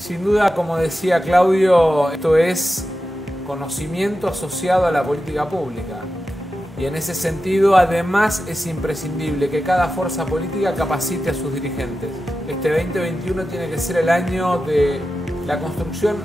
Sin duda, como decía Claudio, esto es conocimiento asociado a la política pública. Y en ese sentido, además, es imprescindible que cada fuerza política capacite a sus dirigentes. Este 2021 tiene que ser el año de la construcción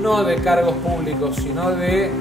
no de cargos públicos, sino de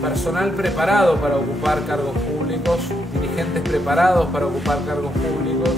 personal preparado para ocupar cargos públicos, dirigentes preparados para ocupar cargos públicos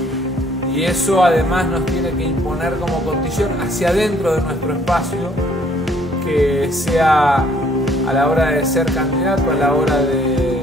y eso además nos tiene que imponer como condición hacia adentro de nuestro espacio que sea a la hora de ser candidato, a la hora de,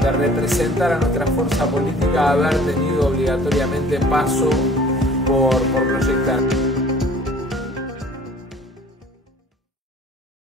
de representar a nuestra fuerza política, haber tenido obligatoriamente paso por, por proyectar.